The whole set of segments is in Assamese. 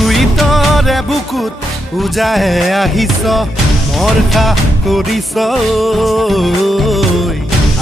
দুইতৰে বুকুত উজাই আহিছ বৰ্ষা কৰিছ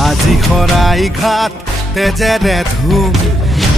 আজি শৰাই ঘাট তেজেৰে ধুম।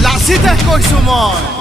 লাচিতে কৈছো মই।